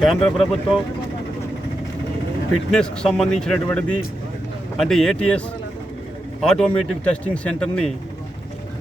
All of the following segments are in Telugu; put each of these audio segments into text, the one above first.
కేంద్ర ప్రభుత్వం ఫిట్నెస్కు సంబంధించినటువంటిది అంటే ఏటీఎస్ ఆటోమేటిక్ టెస్టింగ్ సెంటర్ని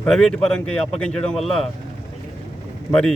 ప్రైవేటు పరంకి అప్పగించడం వల్ల మరి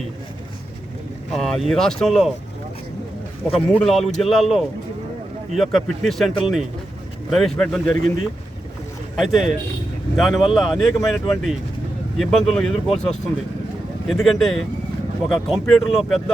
ఈ రాష్ట్రంలో ఒక మూడు నాలుగు జిల్లాల్లో ఈ యొక్క ఫిట్నెస్ సెంటర్ని ప్రవేశపెట్టడం జరిగింది. అయితే దానివల్ల అనేకమైనటువంటి ఇబ్బందులను ఎదుర్కోవాల్సి వస్తుంది. ఎందుకంటే ఒక కంప్యూటర్లో పెద్ద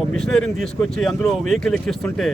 ఒక మిషనరీని తీసుకొచ్చి అందులో వెహికల్ ఎక్కిస్తుంటే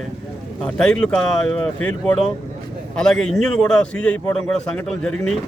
ఆ టైర్లు కా పేలిపోవడం అలాగే ఇంజిన్ కూడా సీజ్ అయిపోవడం కూడా సంఘటనలు జరిగినాయి.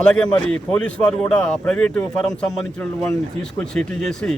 అలాగే మరి పోలీస్ వారు కూడా ఆ ప్రైవేటు ఫరం సంబంధించిన వాళ్ళని తీసుకొచ్చి సెటిల్ చేసి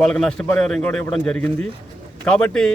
వాళ్ళకి నష్టపరిహారం కూడా ఇవ్వడం జరిగింది. కాబట్టి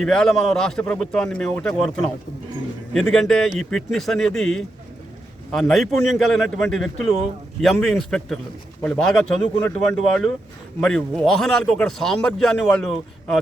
ఈవేళ మనం రాష్ట్ర ప్రభుత్వాన్ని మేము ఒకటే కోరుతున్నాం. ఎందుకంటే ఈ ఫిట్నెస్ అనేది ఆ నైపుణ్యం కలిగినటువంటి వ్యక్తులు ఎంబీ ఇన్స్పెక్టర్లు. వాళ్ళు బాగా చదువుకున్నటువంటి వాళ్ళు మరి వాహనాలకు ఒక సామర్థ్యాన్ని వాళ్ళు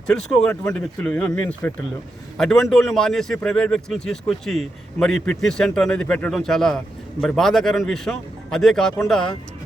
తెలుసుకోగలటువంటి వ్యక్తులు ఎంవి ఇన్స్పెక్టర్లు. అటువంటి వాళ్ళని మానేసి ప్రైవేట్ వ్యక్తులను తీసుకొచ్చి మరి ఫిట్నెస్ సెంటర్ అనేది పెట్టడం చాలా మరి బాధాకరమైన విషయం. అదే కాకుండా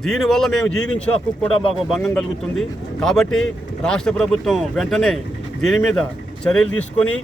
దీనివల్ల మేము జీవించే హక్కు కూడా మాకు భంగం కలుగుతుంది. కాబట్టి రాష్ట్ర ప్రభుత్వం వెంటనే దీని మీద చర్యలు తీసుకొని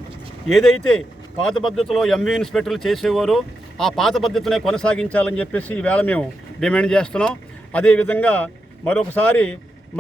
ఏదైతే పాత పద్ధతిలో ఎంవీ ఇన్స్పెక్టర్లు చేసేవారు. ఆ పాత పద్ధతినే కొనసాగించాలని చెప్పేసి ఈవేళ మేము డిమాండ్ చేస్తున్నాం. అదేవిధంగా మరొకసారి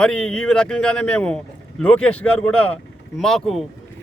మరి ఈ రకంగానే మేము లోకేష్ గారు కూడా మాకు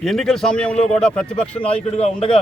ఎన్నికల సమయంలో కూడా ప్రతిపక్ష నాయకుడిగా ఉండగా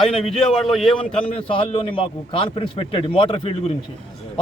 ఆయన విజయవాడలో ఏవన్ కన్వెన్స్ హాల్లోని మాకు కాన్ఫరెన్స్ పెట్టాడు మోటార్ ఫీల్డ్ గురించి.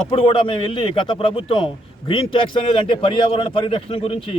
అప్పుడు కూడా మేము వెళ్ళి గత ప్రభుత్వం గ్రీన్ ట్యాక్స్ అనేది అంటే పర్యావరణ పరిరక్షణ గురించి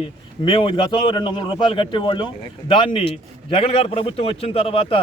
మేము గతంలో రెండు వందల రూపాయలు కట్టేవాళ్ళం. దాన్ని జగన్ గారు ప్రభుత్వం వచ్చిన తర్వాత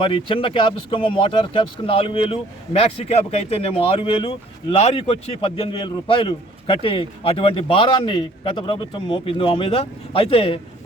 మరి చిన్న క్యాబ్స్కేమో మోటార్ క్యాబ్స్కి నాలుగు వేలు మ్యాక్సీ క్యాబ్కి అయితేనేమో ఆరు వేలు లారీకి వచ్చి పద్దెనిమిది వేల రూపాయలు కట్టి అటువంటి భారాన్ని గత ప్రభుత్వం మోపింది మా మీద. అయితే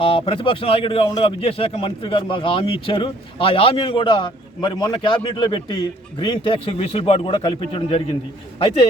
ఆ ప్రతిపక్ష నాయకుడిగా ఉండగా విద్యాశాఖ మంత్రి గారు మాకు హామీ ఇచ్చారు. ఆ హామీని కూడా మరి మొన్న క్యాబినెట్లో పెట్టి గ్రీన్ ట్యాక్స్ వెసులుబాటు కూడా కల్పించడం జరిగింది. అయితే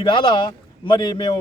ఈవేళ మరి మేము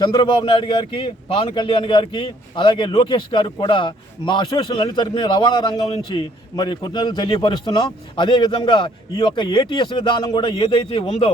చంద్రబాబు నాయుడు గారికి పవన్ కళ్యాణ్ గారికి అలాగే లోకేష్ గారికి కూడా మా అసోసియేషన్ అన్ని తరఫున రవాణా రంగం నుంచి మరి కృతజ్ఞతలు తెలియపరుస్తున్నాం. అదేవిధంగా ఈ యొక్క ఏటీఎస్ విధానం కూడా ఏదైతే ఉందో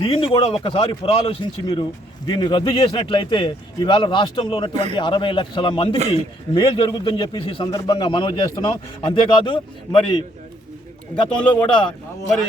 దీన్ని కూడా ఒకసారి పురాలోచించి మీరు దీన్ని రద్దు చేసినట్లయితే ఈవేళ రాష్ట్రంలో ఉన్నటువంటి అరవై లక్షల మందికి మేలు జరుగుతుందని చెప్పేసి ఈ సందర్భంగా మనవి చేస్తున్నాం. అంతేకాదు మరి గతంలో కూడా మరి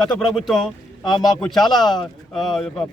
గత ప్రభుత్వం మాకు చాలా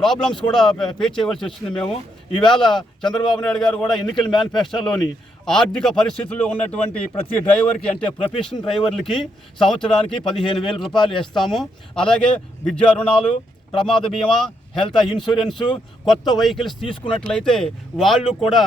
ప్రాబ్లమ్స్ కూడా ఫేస్ చేయవలసి వచ్చింది మేము. ఈవేళ చంద్రబాబు నాయుడు గారు కూడా ఎన్నికల మేనిఫెస్టోలోని ఆర్థిక పరిస్థితుల్లో ఉన్నటువంటి ప్రతి డ్రైవర్కి అంటే ప్రొఫెషనల్ డ్రైవర్లకి సంవత్సరానికి పదిహేను వేల రూపాయలు ఇస్తాము అలాగే విద్యా రుణాలు ప్రమాద బీమా హెల్త్ ఇన్సూరెన్సు కొత్త వెహికల్స్ తీసుకున్నట్లయితే వాళ్ళు కూడా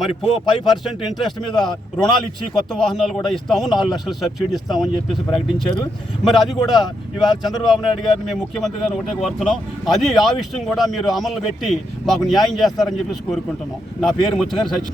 మరి ఫో ఫైవ్ పర్సెంట్ ఇంట్రెస్ట్ మీద రుణాలు ఇచ్చి కొత్త వాహనాలు కూడా ఇస్తాము నాలుగు లక్షలు సబ్సిడీ ఇస్తామని చెప్పేసి ప్రకటించారు. మరి అది కూడా ఇవాళ చంద్రబాబు నాయుడు గారిని మేము ముఖ్యమంత్రి గారిని ఒకటే కోరుతున్నాం అది ఆ విషయం కూడా మీరు అమలు పెట్టి మాకు న్యాయం చేస్తారని చెప్పేసి కోరుకుంటున్నాం. నా పేరు ముచ్చగారి సచి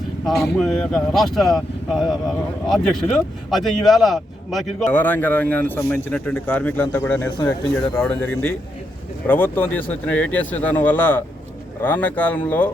రాష్ట్ర అధ్యక్షులు. అయితే ఈవేళ మాకు ఇదిగో రవాణా రంగానికి సంబంధించినటువంటి కార్మికులంతా కూడా నిరసన వ్యక్తం చేయడం రావడం జరిగింది. ప్రభుత్వం తీసుకొచ్చిన ఏటీఎస్ విధానం వల్ల రానున్న కాలంలో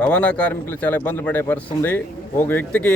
రవాణా కార్మికులు చాలా ఇబ్బందులు పడే పరిస్థితుంది. ఒక వ్యక్తికి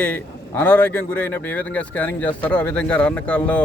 అనారోగ్యం గురి అయినప్పుడు ఏ విధంగా స్కానింగ్ చేస్తారో ఆ విధంగా రాన్న కాలంలో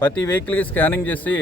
ప్రతి వెహికల్కి స్కానింగ్ చేసి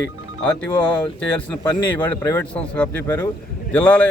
ఆర్టీఓ చేయాల్సిన పని వాళ్ళు ప్రైవేట్ సంస్థకు అప్పచెప్పారు. జిల్లాలో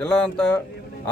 జిల్లా అంతా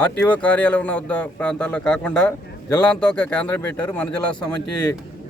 ఆర్టీఓ కార్యాలయం ఉన్న ప్రాంతాల్లో కాకుండా జిల్లా అంతా ఒక కేంద్రం పెట్టారు. మన జిల్లా సంబంధించి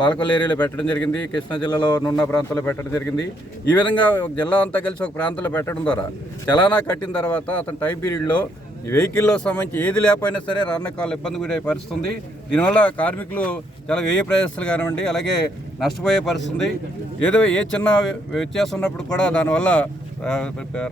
పాలకొల్లు ఏరియాలో పెట్టడం జరిగింది. కృష్ణా జిల్లాలో నున్న ప్రాంతంలో పెట్టడం జరిగింది. ఈ విధంగా ఒక జిల్లా అంతా కలిసి ఒక ప్రాంతంలో పెట్టడం ద్వారా చలానా కట్టిన తర్వాత అతని టైం పీరియడ్లో ఈ వెహికల్లో సంబంధించి ఏది లేకపోయినా సరే రాన్నకాలు ఇబ్బంది గురే పరిస్థితుంది. దీనివల్ల కార్మికులు చాలా వ్యయ ప్రయాసాలు కానివ్వండి అలాగే నష్టపోయే పరిస్థితుంది. ఏదో ఏ చిన్న వ్యత్యాసం ఉన్నప్పుడు కూడా దానివల్ల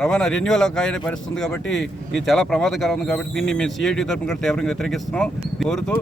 రవాణా రెన్యువల్ కాయని పరిస్థితి ఉంది కాబట్టి ఇది చాలా ప్రమాదకరం ఉంది కాబట్టి దీన్ని మేము సిఐటి తరఫున కూడా తీవ్రంగా వ్యతిరేకిస్తున్నాం. కోరుతూ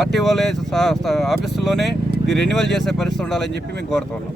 ఆర్టీఓలే ఆఫీసుల్లోనే ఇది రెన్యువల్ చేసే పరిస్థితి ఉండాలని చెప్పి మేము కోరుతున్నాం